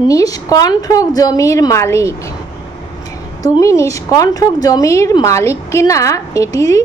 নিষ্কণ্ঠক জমির মালিক। তুমি নিষ্কণ্ঠক জমির মালিক কিনা, এটি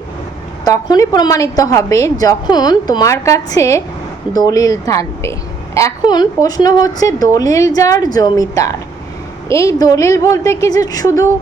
তখনই প্রমাণিত হবে যখন তোমার কাছে দলিল থাকবে। এখন প্রশ্ন হচ্ছে, দলিল যার, জমি তার। এই দলিল বলতে কি যে শুধু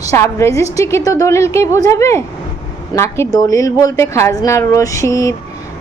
সাব রেজিস্ট্রিকৃত দলিলকেই বোঝাবে? নাকি দলিল বলতে খাজনার রসিদ,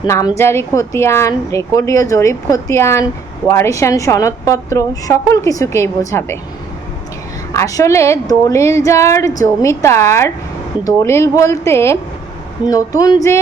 নামজারি খতিয়ান, রেকর্ডীয় জরিপ খতিয়ান ওয়ারিশান সনদপত্র সকল কিছুকেই বোঝাবে। আসলে দলিল যার, জমি তার, দলিল বলতে নতুন যে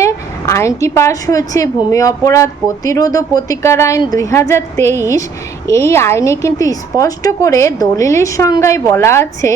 আইনটি পাশ হয়েছে, ভূমি অপরাধ প্রতিরোধ ও প্রতিকার আইন দুই হাজার তেইশ, এই আইনে কিন্তু স্পষ্ট করে দলিলের সংজ্ঞায় বলা আছে,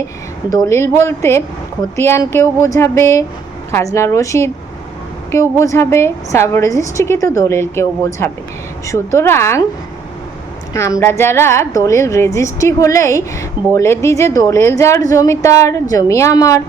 দলিল বলতে খতিয়ানকেও বোঝাবে, খাজনা রসিদ কেউ বোঝাবে, সাব রেজিস্ট্রিকৃত দলিলকেও বোঝাবে। সুতরাং আমরা যারা দলিল রেজিস্ট্রি হলেই বলে দিই যে দলিল যার জমি তার, জমি আমার।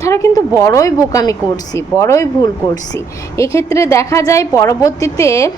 তারা কিন্তু বড়ই বোকামি করছি, বড়ই ভুল করছি। এক্ষেত্রে দেখা যায় পরবর্তীতে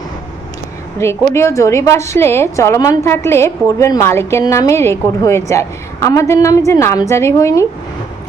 রেকর্ডীয় জরিপ আসলে চলমান থাকলে পূর্বের মালিকের নামে রেকর্ড হয়ে যায়। আমাদের নামে যে নামজারি হয়নি।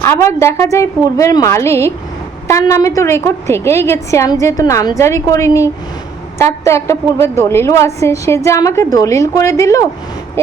আবার দেখা যায় পূর্বের মালিক, তার নামে তো রেকর্ড থেকেই গেছে। আমি যেহেতু নামজারি করিনি তার তো একটা পূর্বের দলিলও আছে। সে যে আমাকে দলিল করে দিল,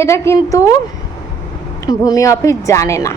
এটা কিন্তু ভূমি অফিস জানে না।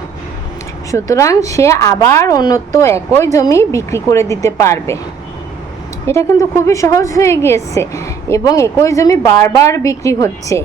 সুতরাং সে আবার অন্যত্র একই জমি বিক্রি করে দিতে পারবে। এটা কিন্তু খুবই সহজ হয়ে গিয়েছে এবং একই জমি বারবার বিক্রি হচ্ছে।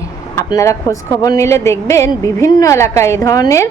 আপনারা খোঁজ খবর নিলে দেখবেন বিভিন্ন এলাকায় এই ধরনের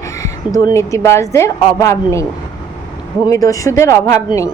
দুর্নীতিবাজদের অভাব নেই। ভূমিদস্যুদের অভাব নেই।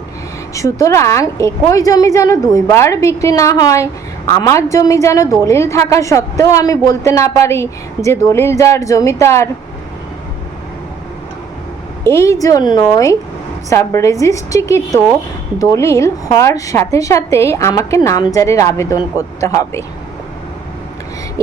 সুতরাং একই জমি যেন দুইবার বিক্রি না হয়। আমার জমি যেন দলিল থাকা সত্ত্বেও আমি বলতে না পারি যে দলিল যার জমি তার। এই জন্যই সাব রেজিস্ট্রিকৃত দলিল হওয়ার সাথে সাথেই আমাকে নামজারির আবেদন করতে হবে।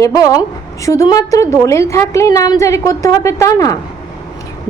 এবং শুধুমাত্র দলিল থাকলেই নামজারি করতে হবে তা না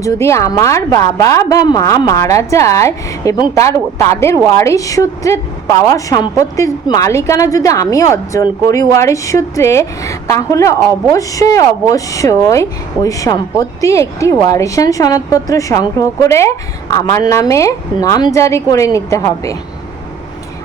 যদি আমার বাবা বা মা মারা যায় এবং তার, তাদের ওয়ারিশ সূত্রে পাওয়া সম্পত্তির মালিকানা যদি আমি অর্জন করি ওয়ারিশ সূত্রে, তাহলে অবশ্যই অবশ্যই ওই সম্পত্তি একটি ওয়ারিশান সনদপত্র সংগ্রহ করে আমার নামে নাম জারি করে নিতে হবে।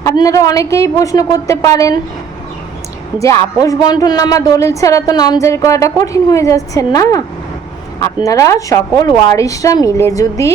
আপনারা অনেকেই প্রশ্ন করতে পারেন যে, আপোষ বন্টননামা দলিল ছাড়া তো নামজারি করাটা কঠিন হয়ে যাচ্ছে, না? আপনারা সকল ওয়ারিশরা মিলে যদি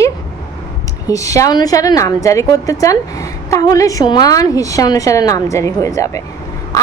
হিস্সা অনুসারে নামজারি করতে চান, তাহলে সমান হিস্সা অনুসারে নামজারি হয়ে যাবে।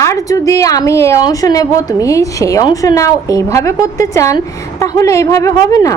আর যদি আমি এই অংশ নেব, তুমি সেই অংশ নাও। এইভাবে করতে চান, তাহলে এইভাবে হবে না।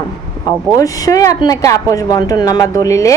অবশ্যই আপনাকে আপোষ বন্টননামা দলিলে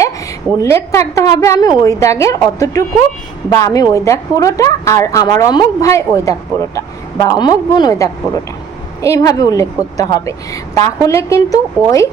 উল্লেখ থাকতে হবে, আমি ওই দাগের অতটুকু বা আমি ওই দাগ পুরোটা আর আমার অমুক ভাই ওই দাগ পুরোটা বা অমুক বোন ওই দাগ পুরোটা। এইভাবে উল্লেখ করতে হবে। তাহলে কিন্তু ওই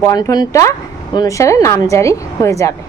বন্টনটা অনুসারে নামজারি হয়ে যাবে।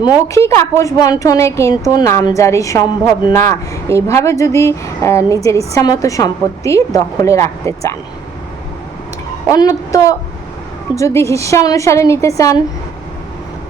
মৌখিক আপোষ বন্টনে কিন্তু নামজারি সম্ভব না। এইভাবে যদি নিজের ইচ্ছামতো সম্পত্তি দখলে রাখতে চান। অন্যত্র যদি হিস্সা অনুসারে নিতে চান,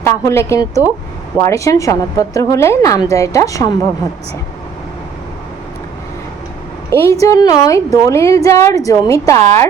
তাহলে কিন্তু ওয়ারেশন সনদপত্র হলে নামজারিটা সম্ভব হচ্ছে। এই জন্যই দলিল যার জমি তার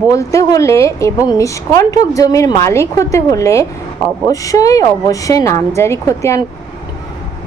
বলতে হলে এবং নিষ্কণ্ঠক জমির মালিক হতে হলে অবশ্যই অবশ্যই নামজারি খতিয়ান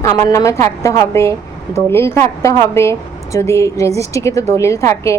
আমার নামে থাকতে হবে, দলিল থাকতে হবে। যদি রেজিস্ট্রিকৃত দলিল থাকে,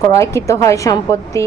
ক্রয়কৃত হয় সম্পত্তি।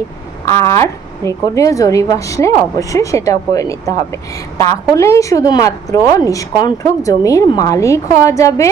আর রেকর্ডীয় জরিপ আসলে অবশ্যই সেটাও করে নিতে হবে। তাহলেই শুধুমাত্র নিষ্কণ্ঠক জমির মালিক হওয়া যাবে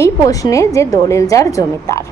এই প্রশ্নে যে দলিল যার জমি তার।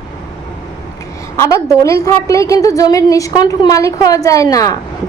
আবার দলিল থাকলেই কিন্তু জমির নিষ্কণ্ঠক মালিক হওয়া যায় না,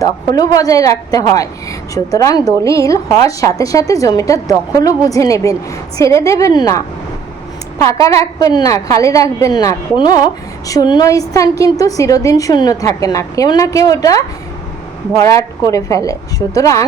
দখলও বজায় রাখতে হয়। সুতরাং দলিল হওয়ার সাথে সাথে জমিটা দখলও বুঝে নেবেন, ছেড়ে দেবেন না, ফাঁকা রাখবেন না, খালি রাখবেন না। কোনো শূন্য স্থান কিন্তু চিরদিন শূন্য থাকে না। কেউ না কেউ ওটা ভরাট করে ফেলে। সুতরাং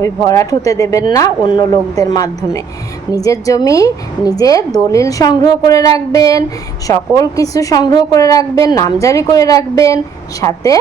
ওই ভরাট হতে দেবেন না অন্য লোকদের মাধ্যমে। নিজের জমি নিজে দলিল সংগ্রহ করে রাখবেন, সকল কিছু সংগ্রহ করে রাখবেন, নামজারি করে রাখবেন, সাথে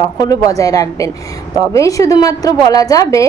দখলও বজায় রাখবেন। তবেই শুধুমাত্র বলা যাবে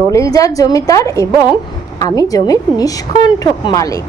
দলিল যার জমিদার এবং আমি জমির নিষ্কণ্ঠক মালিক।